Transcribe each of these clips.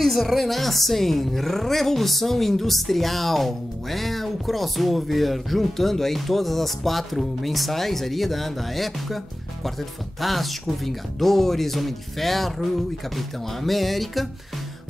Heróis renascem, Revolução Industrial, é o crossover juntando aí todas as quatro mensais ali da, da época, Quarteto Fantástico, Vingadores, Homem de Ferro e Capitão América,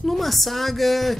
numa saga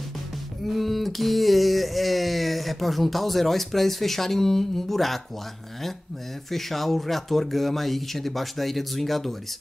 hum, que é, é para juntar os heróis para eles fecharem um, um, buraco lá, né? É fechar o reator gama aí que tinha debaixo da Ilha dos Vingadores.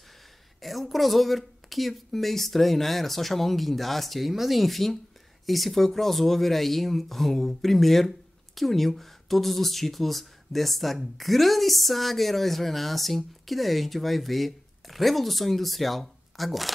É um crossover que meio estranho, né? Era só chamar um guindaste aí, mas enfim, esse foi o crossover aí, o primeiro que uniu todos os títulos desta grande saga Heróis Renascem, que daí a gente vai ver Revolução Industrial agora.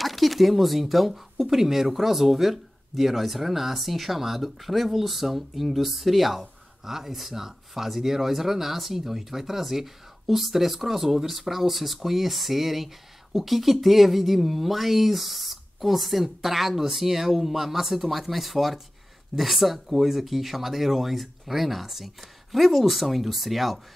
Aqui temos então o primeiro crossover de Heróis Renascem chamado Revolução Industrial. Ah, essa fase de Heróis Renascem, então a gente vai trazer os três crossovers para vocês conhecerem o que, que teve de mais concentrado, assim, é uma massa de tomate mais forte dessa coisa aqui chamada Heróis Renascem. Revolução Industrial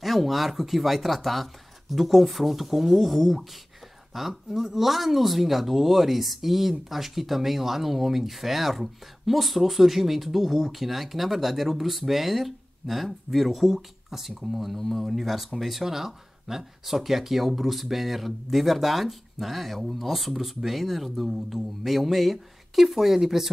é um arco que vai tratar do confronto com o Hulk. Tá? Lá nos Vingadores e acho que também lá no Homem de Ferro mostrou o surgimento do Hulk, né? que na verdade era o Bruce Banner, né? virou Hulk, assim como no universo convencional, né? Só que aqui é o Bruce Banner de verdade, né? É o nosso Bruce Banner do, do 616, que foi ali para esse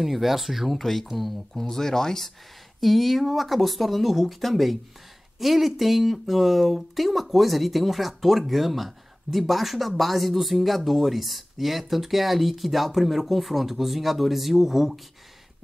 universo junto aí com, com os heróis e acabou se tornando o Hulk também. Ele tem, uh, tem uma coisa ali, tem um reator gama debaixo da base dos Vingadores. E é tanto que é ali que dá o primeiro confronto com os Vingadores e o Hulk.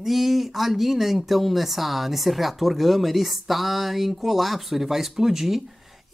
E ali, né, então, nessa, nesse reator gama, ele está em colapso, ele vai explodir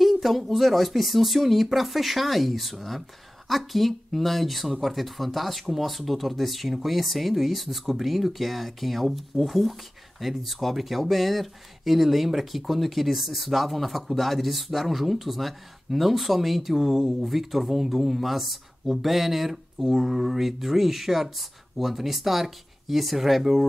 e então os heróis precisam se unir para fechar isso. Né? Aqui, na edição do Quarteto Fantástico, mostra o Doutor Destino conhecendo isso, descobrindo que é, quem é o, o Hulk. Né? Ele descobre que é o Banner. Ele lembra que quando que eles estudavam na faculdade, eles estudaram juntos, né? Não somente o, o Victor Von Doom, mas o Banner, o Reed Richards, o Anthony Stark e esse Rebel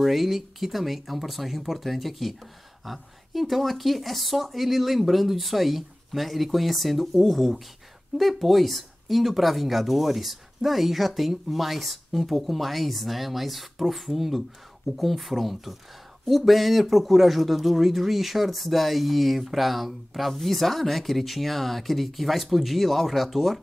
Rayleigh, que também é um personagem importante aqui. Tá? Então aqui é só ele lembrando disso aí, né, ele conhecendo o Hulk. Depois, indo para Vingadores, daí já tem mais, um pouco mais, né, mais profundo o confronto. O Banner procura a ajuda do Reed Richards daí para avisar, né, que ele tinha que ele que vai explodir lá o reator,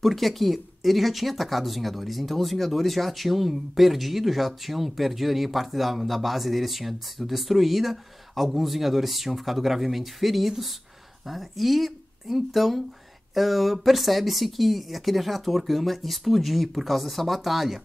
porque aqui ele já tinha atacado os Vingadores, então os Vingadores já tinham perdido, já tinham perdido ali parte da, da base deles tinha sido destruída, alguns Vingadores tinham ficado gravemente feridos, né? E então uh, percebe-se que aquele reator gama explodir por causa dessa batalha.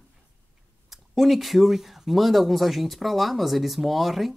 O Nick Fury manda alguns agentes para lá, mas eles morrem.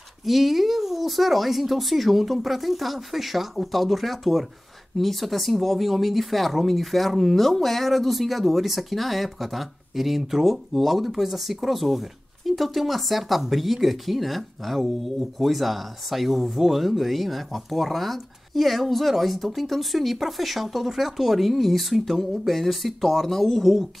E os heróis então se juntam para tentar fechar o tal do reator. Nisso até se envolve Homem de Ferro. Homem de Ferro não era dos Vingadores aqui na época, tá? Ele entrou logo depois desse crossover. Então tem uma certa briga aqui, né? O, o coisa saiu voando aí, né? Com a porrada. E é os heróis então tentando se unir para fechar o reator. E nisso então o Banner se torna o Hulk.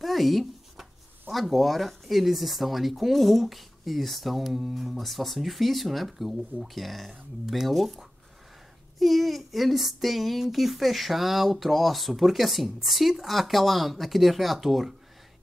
Daí, agora eles estão ali com o Hulk e estão numa situação difícil, né? Porque o Hulk é bem louco. E eles têm que fechar o troço, porque assim, se aquela, aquele reator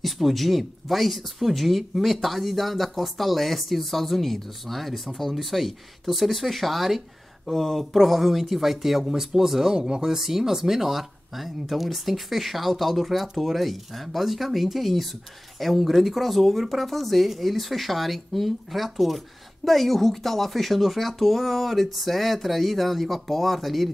explodir, vai explodir metade da, da costa leste dos Estados Unidos, né? Eles estão falando isso aí. Então, se eles fecharem, uh, provavelmente vai ter alguma explosão, alguma coisa assim, mas menor. Né? Então eles têm que fechar o tal do reator aí. Né? Basicamente é isso. É um grande crossover para fazer eles fecharem um reator. Daí o Hulk tá lá fechando o reator, etc. Ali, tá ali com a porta ali, ele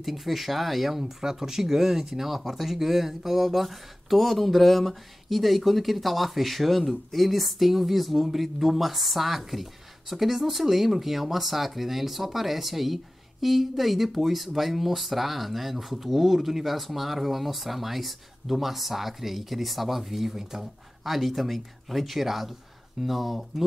tem que fechar, e é um reator gigante, né? Uma porta gigante, blá blá blá. Todo um drama. E daí, quando que ele tá lá fechando, eles têm o um vislumbre do massacre. Só que eles não se lembram quem é o massacre, né? Ele só aparece aí e daí depois vai mostrar, né, no futuro do universo Marvel, vai mostrar mais do massacre aí, que ele estava vivo. Então, ali também retirado no, no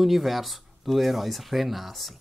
universo do Heróis Renascem.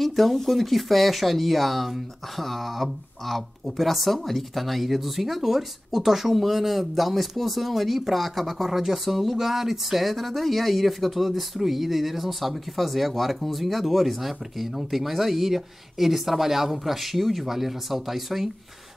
Então, quando que fecha ali a, a, a, operação, ali que está na Ilha dos Vingadores, o Tocha Humana dá uma explosão ali para acabar com a radiação no lugar, etc. Daí a ilha fica toda destruída e eles não sabem o que fazer agora com os Vingadores, né? Porque não tem mais a ilha. Eles trabalhavam para a Shield, vale ressaltar isso aí.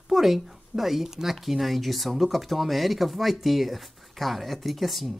Porém, daí aqui na edição do Capitão América vai ter, cara, é trick assim.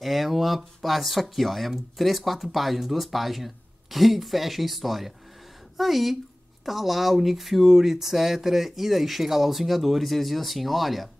é uma. ah, Isso aqui, ó. É três, quatro páginas, duas páginas que fecha a história. Aí tá lá o Nick Fury, etc. E daí chega lá os Vingadores e eles dizem assim: olha,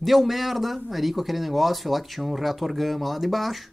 deu merda ali com aquele negócio lá que tinha um reator gama lá debaixo.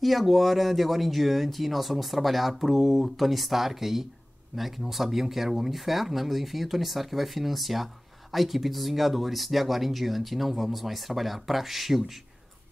E agora, de agora em diante, nós vamos trabalhar pro Tony Stark aí, né? Que não sabiam que era o Homem de Ferro, né? Mas enfim, o Tony Stark vai financiar a equipe dos Vingadores. De agora em diante, não vamos mais trabalhar pra Shield.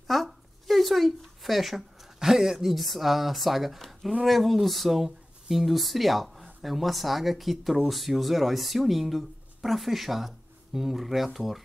Ah, e é isso aí. Fecha a saga Revolução Industrial. É uma saga que trouxe os heróis se unindo para fechar um reator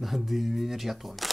de energia atômica.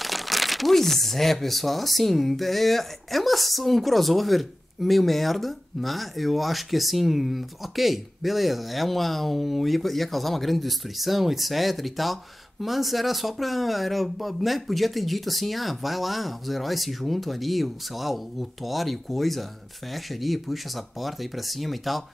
Pois é, pessoal, assim, é, é uma, um crossover meio merda, né? Eu acho que assim, ok, beleza, é uma, um, ia, ia causar uma grande destruição, etc e tal, mas era só pra, era, né, podia ter dito assim, ah, vai lá, os heróis se juntam ali, o, sei lá, o, o Thor e coisa, fecha ali, puxa essa porta aí pra cima e tal.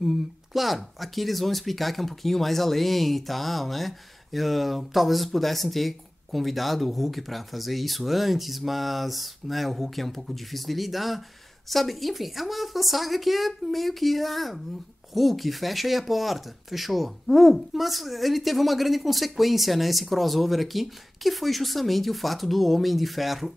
Hum, Claro, aqui eles vão explicar que é um pouquinho mais além e tal, né? Uh, talvez eles pudessem ter convidado o Hulk para fazer isso antes, mas né, o Hulk é um pouco difícil de lidar, sabe? Enfim, é uma saga que é meio que ah, Hulk, fecha aí a porta, fechou. Uh! Mas ele teve uma grande consequência, né, esse crossover aqui, que foi justamente o fato do Homem de Ferro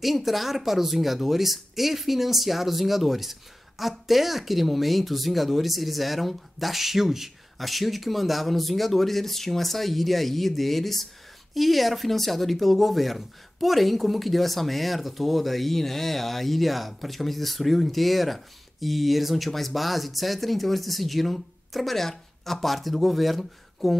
entrar para os Vingadores e financiar os Vingadores. Até aquele momento, os Vingadores eles eram da Shield. A Shield que mandava nos Vingadores, eles tinham essa ilha aí deles e era financiado ali pelo governo. Porém, como que deu essa merda toda aí, né? A ilha praticamente destruiu inteira e eles não tinham mais base, etc. Então eles decidiram trabalhar a parte do governo com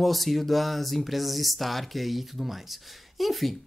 o auxílio das empresas Stark e tudo mais. Enfim,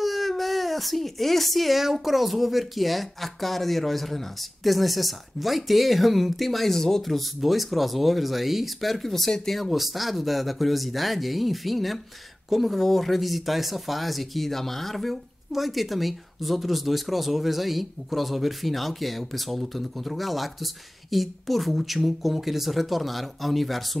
é, assim, esse é o crossover que é a cara de Heróis Renasce. Desnecessário. Vai ter, tem mais outros dois crossovers aí. Espero que você tenha gostado da, da curiosidade aí, enfim, né? Como que eu vou revisitar essa fase aqui da Marvel? Vai ter também os outros dois crossovers aí, o crossover final, que é o pessoal lutando contra o Galactus, e por último, como que eles retornaram ao universo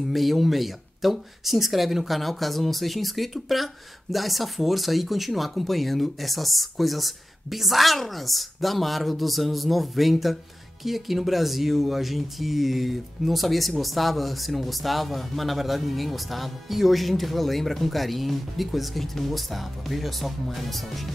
616. Então, se inscreve no canal caso não seja inscrito para dar essa força e continuar acompanhando essas coisas bizarras da Marvel dos anos 90, que aqui no Brasil a gente não sabia se gostava, se não gostava, mas na verdade ninguém gostava. E hoje a gente relembra com carinho de coisas que a gente não gostava. Veja só como é a nostalgia.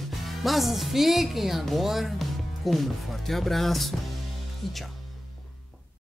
Mas fiquem agora com um forte abraço e tchau.